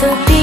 สุ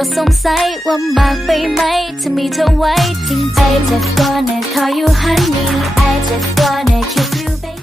ก็สงสัยว่ามากไปไหมจะมีเธอไว้จริงๆ I just wanna call you honey I just wanna kiss you baby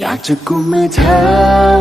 อยากจะกุมมือเธอ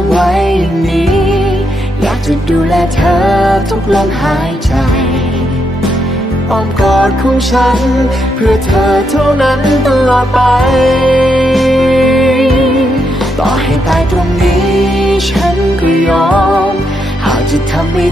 ไว้อย่างนี้ อยากจะดูแลเธอทุกลมหายใจอ้อมกอดของฉัน เพื่อเธอเท่านั้นตลอดไป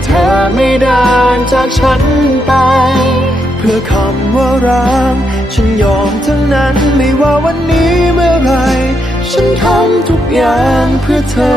เธอไม่เดินจากฉันไป เพื่อคำว่ารักฉันยอมทั้งนั้นไม่ว่าวันนี้เมื่อไร ฉันทำทุกอย่างเพื่อเธอ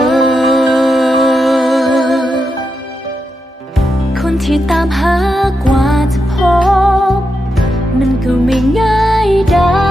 คนที่ตามหากว่าจะพบ มันก็ไม่ง่ายได้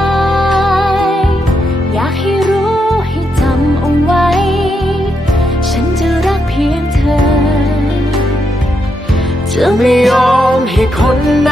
จะไม่ยอมให้คนไหน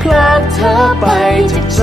พลากเธอไปจากใจ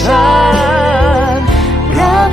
ฉันรัก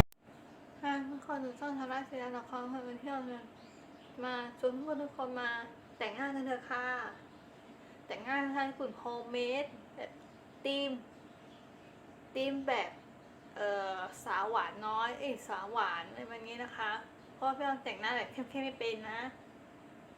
ค่ะทุกคนหนูต้องทำไร้ายเสียละครคนมาเที่ยวกันมาชวนทุกคนทุกคนมาแต่งงานกันเถอะค่ะ แต่งงานทางญี่ปุ่นโฮมเมดแบบธีมธีมแบบเออสาวหวานน้อยเอ้ยสาวหวานอะไรแบบนี้นะคะ เพราะว่าพี่ต้องแต่งหน้าแบบเข้มๆไม่เป็นนะ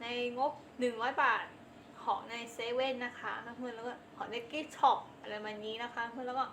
ในงบหนึ่งร้อยบาท ของในเซเว่นนะคะเพื่อนแล้วก็ของในกิ๊ช็อปอะไรแบบนี้นะคะเพื่อนแล้วก็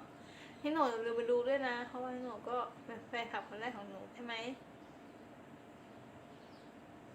ให้หนูลืมไปดูด้วยนะ เพราะว่าหนูก็เป็นแฟนคลับคนแรกของหนูใช่ไหม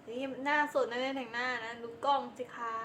นี่หน้าสดนะเนี่ยแต่งหน้านะดูกล้องสิคะ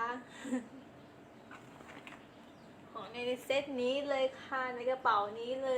ของในเซตนี้เลยค่ะในกระเป๋านี้เล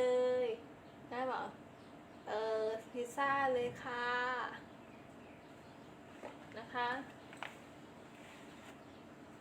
ยได้เปล่าเออพิซซ่าเลยค่ะ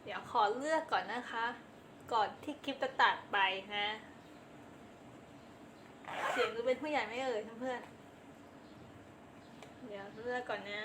เดี๋ยว ขอเลือกก่อนนะคะ ก่อนที่คลิปจะตัดไปนะ เสียงดูเป็นผู้ใหญ่ไม่เอ่ยเพื่อนเดี๋ยวเลือกก่อนนะ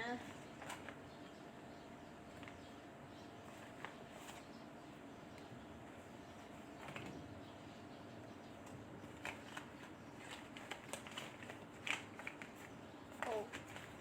โอ้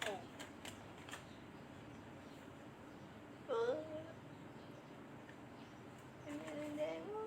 โอ้เออเป็นแดงๆอะ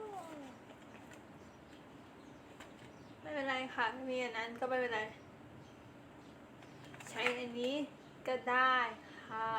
ไม่เป็นไร ค่ะไม่มีอันนั้นก็ไม่เป็นไร ใช้อันนี้ก็ได้ค่ะ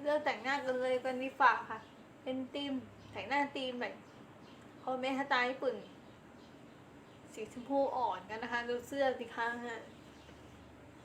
เลือกแต่งหน้ากันเลยกันดีฝ่าค่ะ เป็นธีมแต่งหน้าธีมแบบโฮเมดสไตล์ญี่ปุ่น สีชมพูอ่อนกันนะคะ ดูเสื้อสิคะฮะ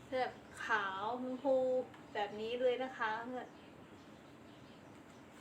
เสื้อ ขาวชมพูแบบนี้เลยนะคะเพื่อน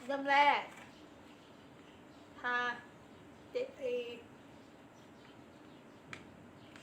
เริ่มแรกทาเจ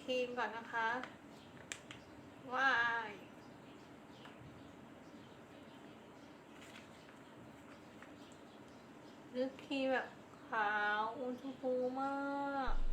ครีมก่อนนะคะว่ายนึกครีมแบบขาวอุ้นชมพูมาก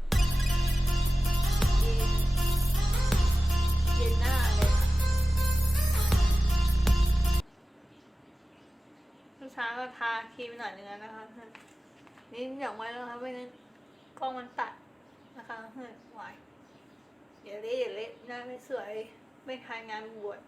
ทาครีมหน่อยนึงนะคะเพื่อนนี่อย่างไว้แล้วครับไม่งั้นกล้องมันตัดนะคะเพื่อนไหวเดี๋ยวเละเดี๋ยวเละหน้าไม่สวย ไม่ทันงานบวช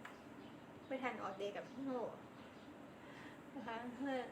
ไม่ทันออกเดย์กับพี่โหนนะคะเพื่อน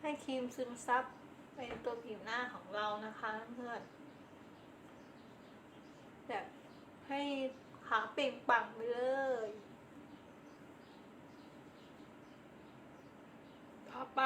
ให้ครีมซึมซับไปในตัวผิวหน้าของเรานะคะเพื่อนแบบให้ขาเปล่งปลั่งไปเลย่อไป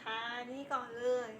ทานี่ก่อนเลย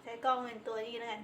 ใช้กล้องเป็นตัวนี้แล้วกัน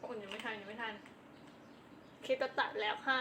โอ้ยยังไม่ทันยังไม่ทันคลิปจะตัดแล้วค่ะ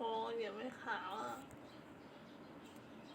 โอ้ย เดี๋ยวไม่ขาวอะ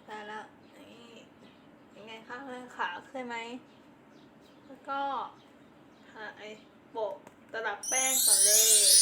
ได้ละนี่ยังไงคะมันขาวขึ้นไหม แล้วก็ทาไอ้โปะตลับแป้งก่อนเลย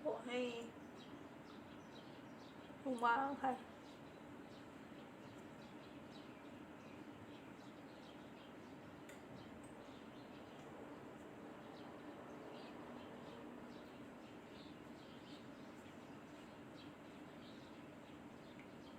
โปะให้วางค่ะ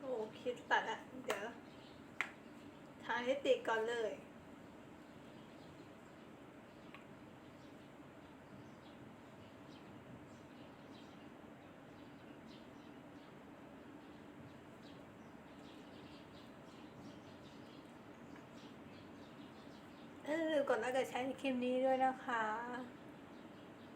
โอ้ คิดตัดอะเดี๋ยว ทาให้ติดก่อนเลยเออกดแล้วก็ใช้ครีมนี้ด้วยนะคะ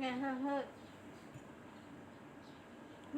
ไงฮะเฮ้ย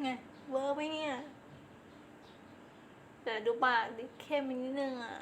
ไงเวอร์ไหมเนี่ยแต่ดูปากดิเข้มไปนิดนึงอะ